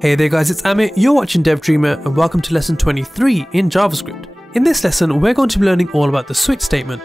Hey there guys, it's Amit, you're watching Dev Dreamer and welcome to lesson 23 in JavaScript. In this lesson, we're going to be learning all about the switch statement.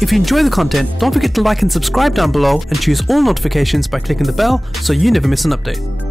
If you enjoy the content, don't forget to like and subscribe down below and choose all notifications by clicking the bell so you never miss an update.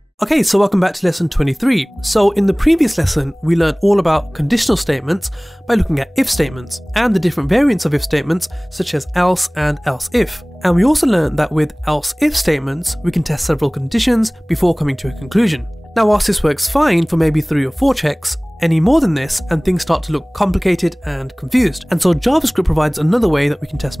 Okay, so welcome back to lesson 23. So in the previous lesson, we learned all about conditional statements by looking at if statements and the different variants of if statements such as else and else if. And we also learned that with else if statements, we can test several conditions before coming to a conclusion. Now whilst this works fine for maybe three or four checks, any more than this and things start to look complicated and confused. And so JavaScript provides another way that we can test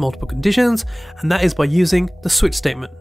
multiple conditions, and that is by using the switch statement.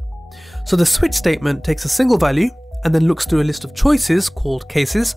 So the switch statement takes a single value, and then looks through a list of choices called cases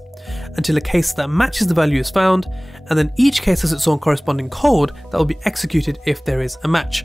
until a case that matches the value is found, and then each case has its own corresponding code that will be executed if there is a match.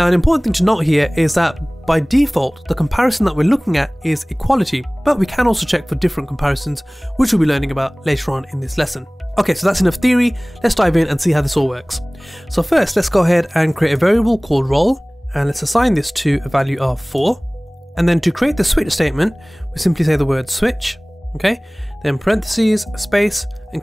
Now, an important thing to note here is that by default, the comparison that we're looking at is equality, but we can also check for different comparisons, which we'll be learning about later on in this lesson. Okay, so that's enough theory, let's dive in and see how this all works. So first, let's go ahead and create a variable called roll, and let's assign this to a value of 4. And then to create the switch statement, we simply say the word switch, okay? Then parentheses, space, and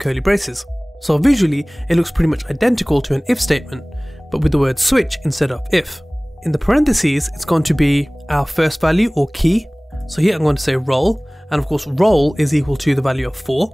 curly braces. So visually, it looks pretty much identical to an if statement, but with the word switch instead of if. In the parentheses, it's going to be our first value or key. So here I'm going to say roll, and of course roll is equal to the value of 4.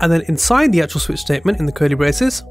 And then inside the actual switch statement in the curly braces,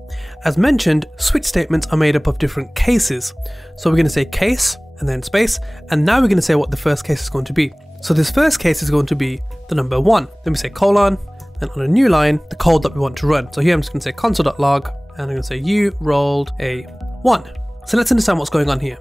as mentioned, switch statements are made up of different cases. So we're going to say case, and then space, and now we're going to say what the first case is going to be. So this first case is going to be the number one. Then we say colon, and on a new line, the code that we want to run. So here I'm just going to say console.log, and I'm going to say you rolled a one. So let's understand what's going on here.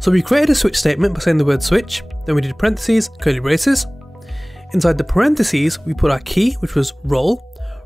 So we created a switch statement by saying the word switch, then we did parentheses, curly braces. Inside the parentheses, we put our key, which was roll.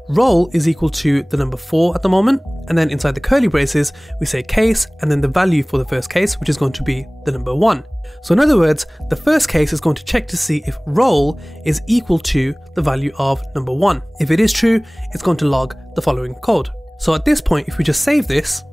Roll is equal to the number 4 at the moment, and then inside the curly braces, we say case, and then the value for the first case, which is going to be the number 1. So in other words, the first case is going to check to see if roll is equal to the value of number 1. If it is true, it's going to log the following code. So at this point, if we just save this,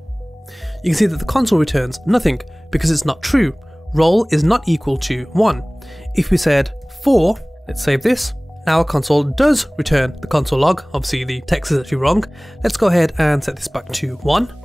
you can see that the console returns nothing because it's not true. Roll is not equal to 1. If we said 4, let's save this, Now our console does return the console log. Obviously the text is actually wrong. Let's go ahead and set this back to 1.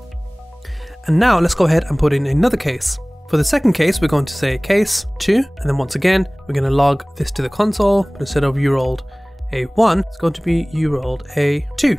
And now let's go ahead and put in another case. For the second case, we're going to say case 2, and then once again, we're going to log this to the console, but instead of you rolled a 1, it's going to be you rolled a 2.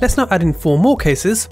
Let's now add in four more cases.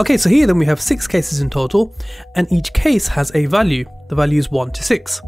Okay, so here then we have six cases in total, and each case has a value. The value is 1 to 6.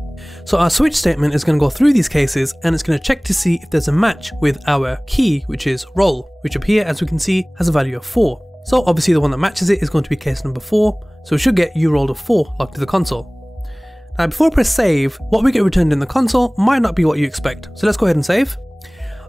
So our switch statement is going to go through these cases and it's going to check to see if there's a match with our key, which is roll, which up here, as we can see, has a value of 4. So obviously the one that matches it is going to be case number 4, so we should get you rolled a 4 logged to the console. Now before I press save, what we get returned in the console might not be what you expect, so let's go ahead and save.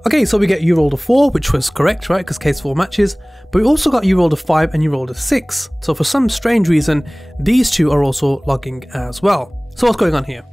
Okay, so we get you rolled a 4, which was correct, right, because case 4 matches, but we also got you rolled a 5 and you rolled a 6. So for some strange reason, these two are also logging as well. So what's going on here?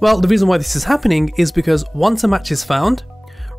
Well, the reason why this is happening is because once a match is found,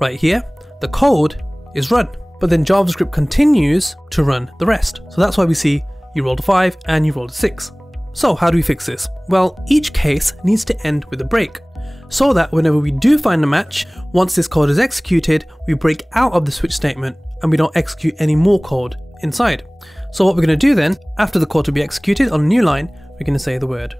right here, the code is run. But then JavaScript continues to run the rest. So that's why we see you rolled a 5 and you rolled a 6. So how do we fix this? Well, each case needs to end with a break. So that whenever we do find a match, once this code is executed, we break out of the switch statement and we don't execute any more code inside. So what we're going to do then, after the code to be executed on a new line, we're going to say the word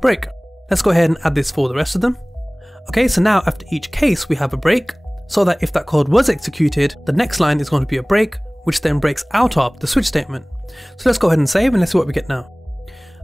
break. Let's go ahead and add this for the rest of them. Okay, so now after each case we have a break, so that if that code was executed, the next line is going to be a break, which then breaks out of the switch statement. So let's go ahead and save and let's see what we get now.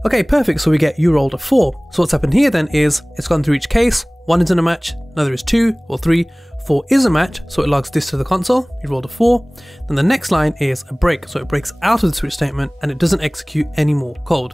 Okay, perfect, so we get you rolled a 4. So what's happened here then is, it's gone through each case, 1 is in a match, another is 2 or 3, 4 is a match, so it logs this to the console, you rolled a 4. Then the next line is a break, so it breaks out of the switch statement and it doesn't execute any more code.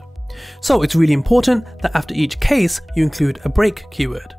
So it's really important that after each case you include a break keyword.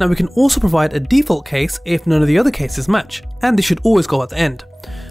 Now we can also provide a default case if none of the other cases match, and this should always go at the end.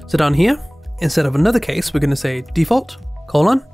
So down here, instead of another case, we're going to say default, colon,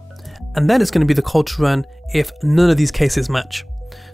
and then it's going to be the code to run if none of these cases match.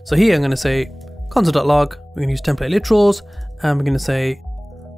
So here I'm going to say console.log, we're going to use template literals, and we're going to say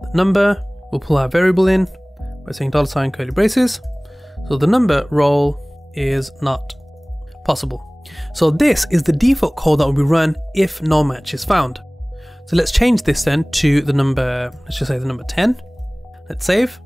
the number, we'll pull our variable in by saying dollar $sign curly braces. So the number roll is not possible. So this is the default code that will be run if no match is found. So let's change this then to the number, let's just say the number 10. Let's save.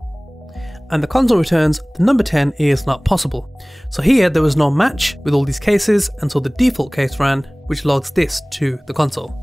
And the console returns the number 10 is not possible. So here there was no match with all these cases and so the default case ran which logs this to the console.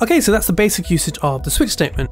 Okay, so that's the basic usage of the switch statement.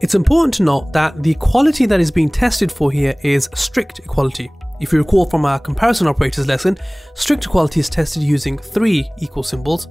It's important to note that the equality that is being tested for here is strict equality. If you recall from our comparison operators lesson, strict equality is tested using three equal symbols,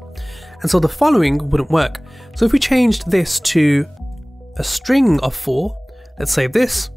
and so the following wouldn't work. So if we changed this to a string of four, let's save this,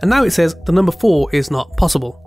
and now it says the number four is not possible.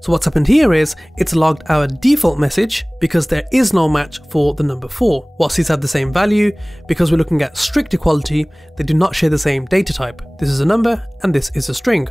So what's happened here is it's logged our default message because there is no match for the number 4. Whilst these have the same value, because we're looking at strict equality, they do not share the same data type. This is a number and this is a string.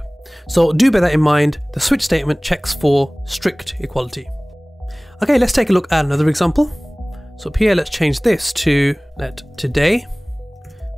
So do bear that in mind, the switch statement checks for strict equality. Okay, let's take a look at another example. So up here, let's change this to let today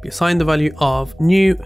be assigned the value of new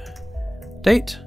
date.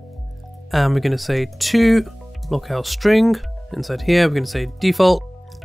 And we're going to say to locale string Inside here, we're going to say default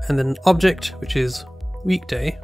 and then object, which is weekday.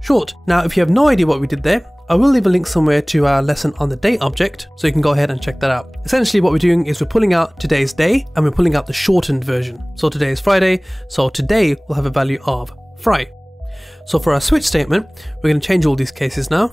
Short. Now, if you have no idea what we did there, I will leave a link somewhere to our lesson on the date object, so you can go ahead and check that out. Essentially what we're doing is we're pulling out today's day and we're pulling out the shortened version. So today is Friday, so today will have a value of Fri. So for our switch statement, we're going to change all these cases now.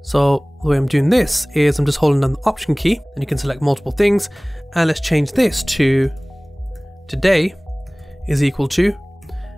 So the way I'm doing this is I'm just holding down the option key and you can select multiple things and let's change this to today is equal to,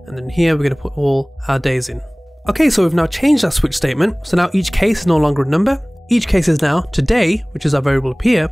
and then here we're going to put all our days in. Okay, so we've now changed our switch statement, so now each case is no longer a number. Each case is now today, which is our variable up here,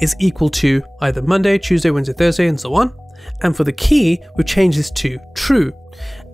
is equal to either Monday, Tuesday, Wednesday, Thursday, and so on. And for the key, we change this to true.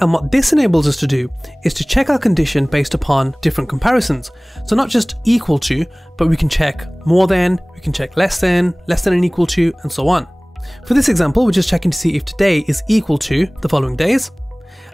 And what this enables us to do is to check our condition based upon different comparisons. So not just equal to, but we can check more than, we can check less than, less than and equal to, and so on. For this example, we're just checking to see if today is equal to the following days,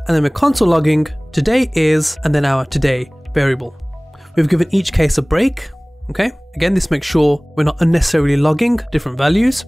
and then we're console logging today is, and then our today variable. We've given each case a break, okay? Again, this makes sure we're not unnecessarily logging different values.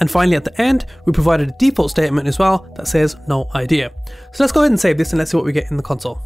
And finally at the end, we provided a default statement as well that says no idea. So let's go ahead and save this and let's see what we get in the console.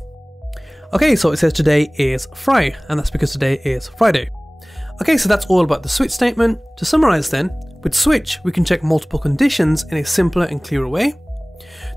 Okay, so it says today is Friday, and that's because today is Friday. Okay, so that's all about the switch statement. To summarize then, with switch, we can check multiple conditions in a simpler and clearer way.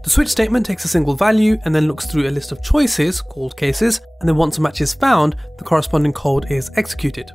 The switch statement takes a single value and then looks through a list of choices, called cases, and then once a match is found, the corresponding code is executed.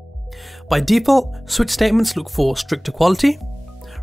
By default, switch statements look for strict equality.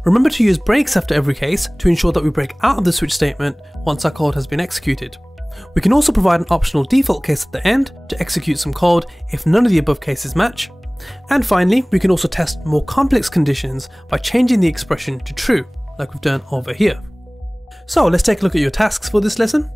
Remember to use breaks after every case to ensure that we break out of the switch statement once our code has been executed. We can also provide an optional default case at the end to execute some code if none of the above cases match, and finally, we can also test more complex conditions by changing the expression to true, like we've done over here. So let's take a look at your tasks for this lesson.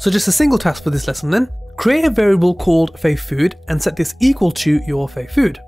So just a single task for this lesson then. Create a variable called favofood and set this equal to your favofood.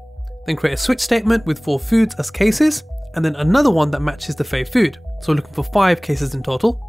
Then create a switch statement with four foods as cases, and then another one that matches the favofood. So we're looking for five cases in total.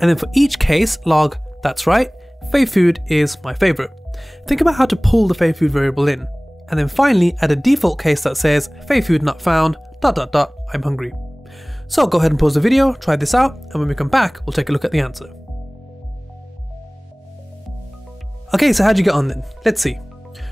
And then for each case, log, that's right, favofood is my favorite. Think about how to pull the favofood variable in and then finally add a default case that says food not found, dot dot dot, I'm hungry. So go ahead and pause the video, try this out, and when we come back, we'll take a look at the answer. Okay, so how'd you get on then? Let's see.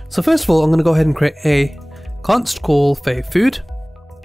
So first of all, I'm going to go ahead and create a const call fave food,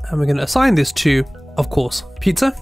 and we're going to assign this to, of course, pizza.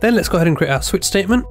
Then let's go ahead and create our switch statement.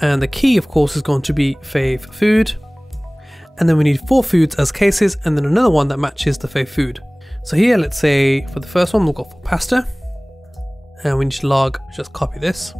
And the key, of course, is going to be fave food and then we need four foods as cases and then another one that matches the favofood. So here, let's say for the first one, we'll go for pasta. And we need to log, just copy this.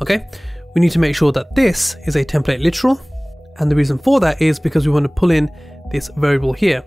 Okay, we need to make sure that this is a template literal. And the reason for that is because we want to pull in this variable here.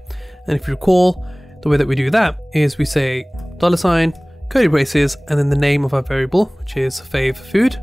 And if you recall, the way that we do that is we say dollar sign, curly braces, and then the name of our variable, which is fave food.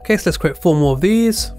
Okay, so let's create four more of these.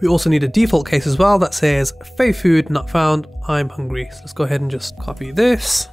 We also need a default case as well that says food not found, I'm hungry. So let's go ahead and just copy this.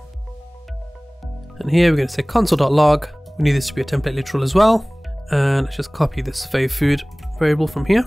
And here we're going to say console.log. We need this to be a template literal as well. And let's just copy this food variable from here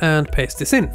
and paste this in.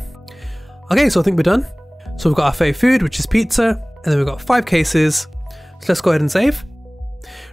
Okay, so I think we're done. So we've got our food, which is pizza, and then we've got five cases. So let's go ahead and save.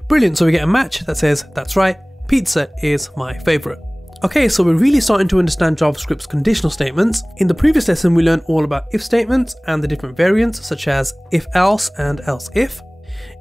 Brilliant, so we get a match that says, that's right, pizza is my favorite. Okay, so we're really starting to understand JavaScript's conditional statements. In the previous lesson, we learned all about if statements and the different variants, such as if else and else if.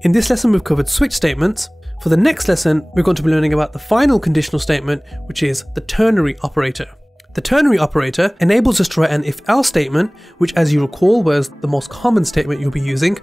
In this lesson, we've covered switch statements. For the next lesson, we're going to be learning about the final conditional statement, which is the ternary operator. The ternary operator enables us to write an if else statement, which as you recall was the most common statement you'll be using,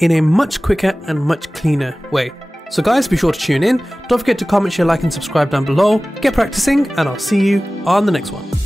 in a much quicker and much cleaner way. So guys, be sure to tune in. Don't forget to comment, share, like and subscribe down below. Get practicing and I'll see you on the next one.